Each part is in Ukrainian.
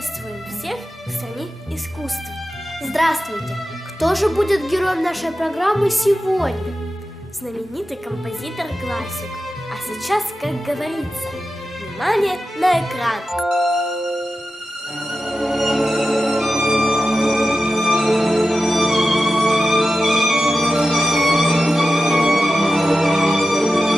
Приветствуем всех в стране искусств. Здравствуйте! Кто же будет героем нашей программы сегодня? Знаменитый композитор-классик. А сейчас, как говорится, внимание на экран.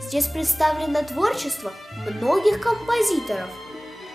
здесь представлено творчество многих композиторов.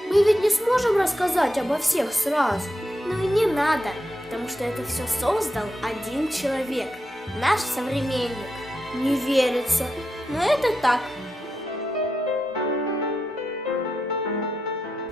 Мы ведь не сможем рассказать обо всех сразу. Ну и не надо, потому что это все создал один человек, наш современник. Не верится. Но это так.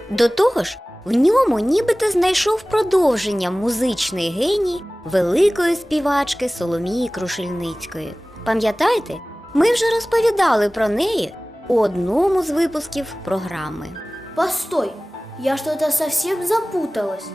До того ж, в ньому нібито знайшов продовження музичний геній великої співачки Соломії Крушельницької. Пам'ятаєте, ми вже розповідали про неї у одному з випусків програми. Постой, я что-то совсем запуталась.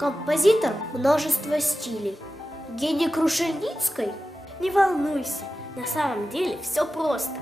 Композитор множества стилей. Гений Крушельницкой? Не волнуйся, на самом деле все просто.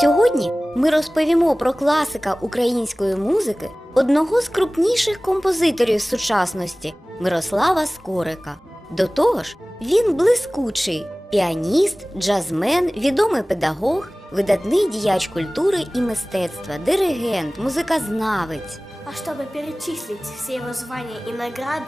Сьогодні ми розповімо про класика української музики, одного з крупніших композиторів сучасності Мирослава Скорика. До того ж, він блискучий піаніст, джазмен, відомий педагог, видатний діяч культури і мистецтва, диригент, музикознавець. А чтобы перечислить все его звания и награды,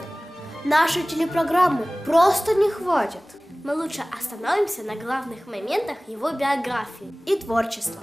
Нашей телепрограммы просто не хватит. мы лучше остановимся на главных моментах его биографии. И творчества.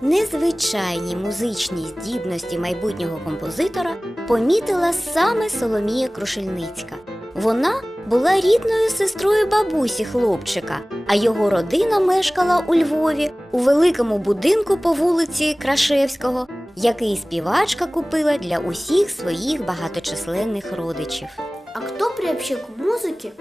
Незвичайні музичні здібності майбутнього композитора помітила саме Соломія Крушельницька. Вона була рідною сестрою бабусі хлопчика, а його родина мешкала у Львові у великому будинку по вулиці Крашевського, який співачка купила для усіх своїх багаточисленних родичів. А кто приобщил к музыке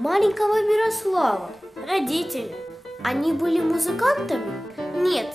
маленького Мирослава? Родители. Они были музыкантами? Нет,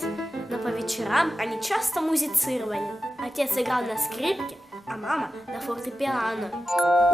но по вечерам они часто музицировали. Отец играл на скрипке, а мама на фортепиано.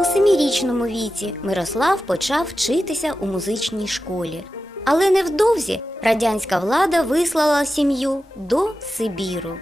У семирічному віці Мирослав почав вчитися у музичній школі. Але невдовзі радянська влада вислала сім'ю до Сибіру.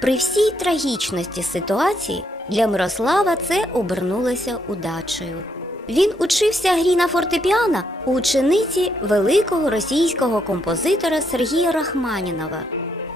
При всій трагічності ситуації для Мирослава це обернулося удачею. Він учився грі на фортепіано у учениці великого російського композитора Сергія Рахманінова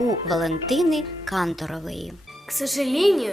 у Валентини Канторової. К сожалению,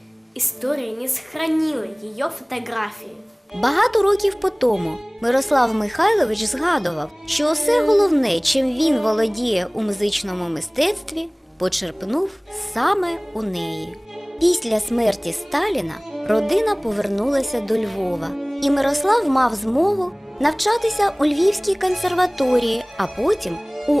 история не сохранила ее фотографии. Багато років по тому Мирослав Михайлович згадував, що усе головне, чим він володіє у музичному мистецтві, почерпнув саме у неї. Після смерті Сталіна родина повернулася до Львова, і Мирослав мав змогу навчатися у Львівській консерваторії, а потім у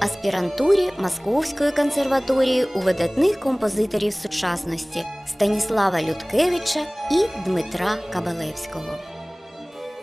аспірантурі Московської консерваторії у видатних композиторів сучасності Станіслава Людкевича і Дмитра Кабалевського.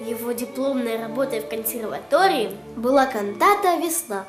Его дипломной работой в консерватории Была кантата «Весна».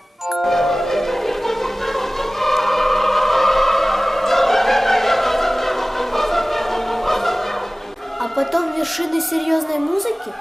А потом вершины серьезной музыки?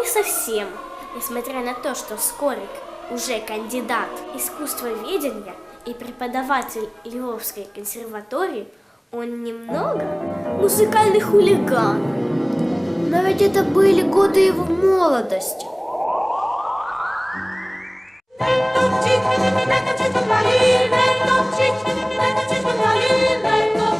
не совсем. Несмотря на то, что Скорик уже кандидат искусствоведения и преподаватель Львовской консерватории, он немного музыкальный хулиган. Но ведь это были годы его молодости.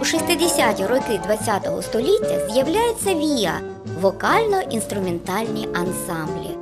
У 60-ті роки ХХ століття з'являється Вія вокально-інструментальні ансамблі.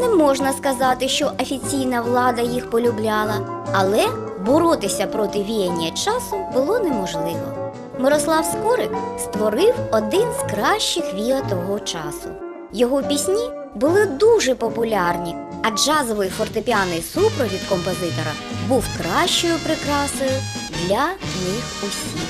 Не можна сказати, що офіційна влада їх полюбляла, але боротися проти віяння часу було неможливо. Мирослав Скорик створив один з кращих віа того часу. Його пісні були дуже популярні, а джазовий фортепіаний супровід композитора був кращою прикрасою для них усіх.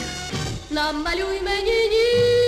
Намалюй мені ніч,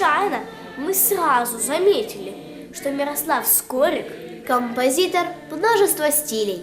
случайно мы сразу заметили, что Мирослав Скорик Композитор множества стилей.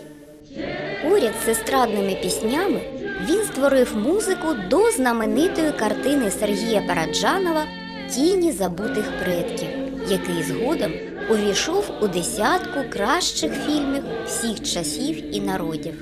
Поряд з естрадними піснями він створив музику до знаменитої картини Сергія Параджанова Тіні забутих предків, який згодом увійшов у десятку кращих фільмів всіх часів і народів.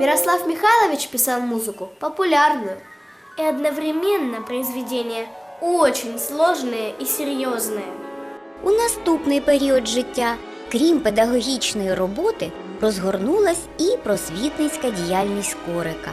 Мирослав Михайлович писал музыку популярную. и одновременно произведение очень сложное и серьезное. У наступний період життя, крім педагогічної роботи, розгорнулась і просвітницька діяльність Корика.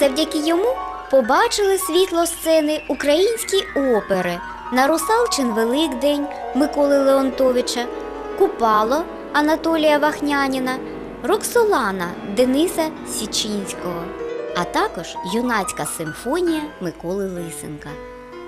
Завдяки йому побачили світло сцени українські опери на Русалчин Великдень Миколи Леонтовича, Купало Анатолія Вахняніна, Роксолана Дениса Січинського, а також юнацька симфонія Миколи Лисенка.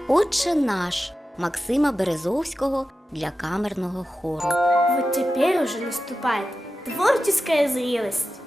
Отче наш Максима Березовського для камерного хору. Вот теперь уже наступает творческая зрелость.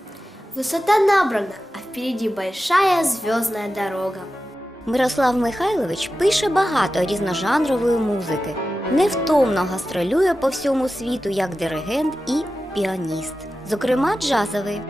Высота набрана, а впереди большая звездная дорога. Мирослав Михайлович пише багато різножанрової музики, невтомно гастролює по всьому світу як диригент і піаніст, зокрема джазовий.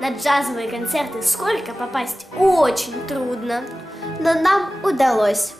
На джазовые концерты сколько попасть очень трудно. Но нам удалось.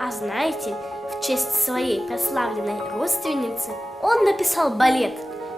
А знаете, в честь своей прославленной родственницы он написал балет.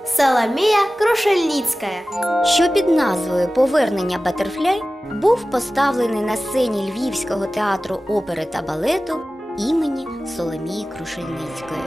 Соломея Крушельницкая. що під назвою Повернення Батерфляй був поставлений на сцені Львівського театру опери та балету імені Соломії Крушельницької.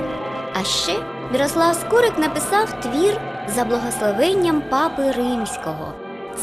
А ще Мирослав Скорик написав твір за благословенням Папи Римського.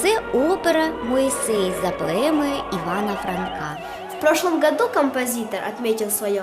Це опера Моїсей за поемою Івана Франка. В прошлом году композитор отметил свое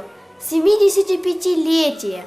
75-летие.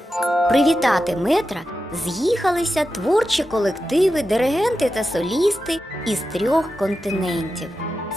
Привітати метра з'їхалися творчі колективи, диригенти та солісти із трьох континентів.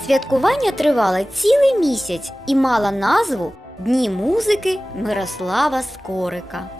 Святкування тривало цілий місяць і мало назву Дні музики Мирослава Скорика.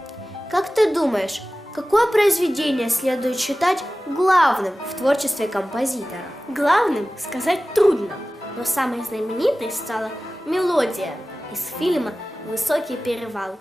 Как ты думаешь, какое произведение следует считать главным в творчестве композитора? Главным сказать трудно, но самой знаменитой стала мелодия из фильма «Высокий перевал».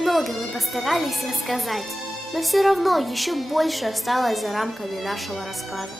Много мы постарались рассказать. Но все равно еще больше осталось за рамками нашего рассказа.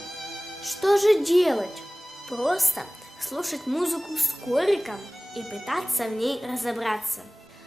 Что же делать? Просто слушать музыку с кориком и пытаться в ней разобраться.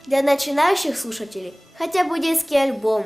Для начинающих слушателей хотя бы детский альбом